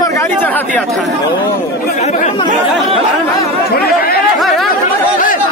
पर गाड़ी चढ़ा दिया था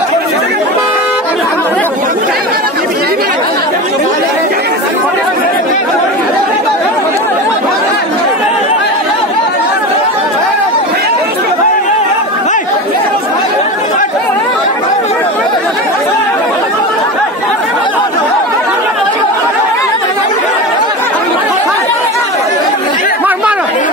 मार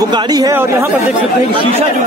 वो गाड़ी है और यहाँ पर देख सकते हैं शीशा जो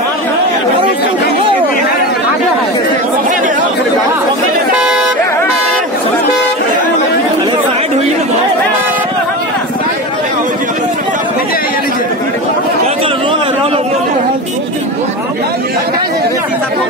साइड हुई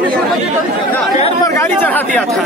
पैर पर गाड़ी चढ़ा दिया था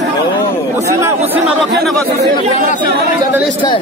उसी में उसी में रोके ना बस उसी में जर्नलिस्ट है।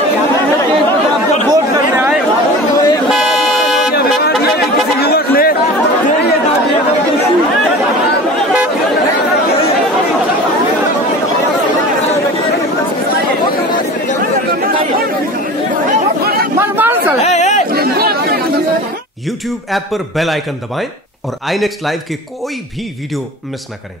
YouTube ऐप पर बेल आइकन दबाएँ और आई नेक्स्ट लाइव के कोई भी वीडियो मिस ना करें।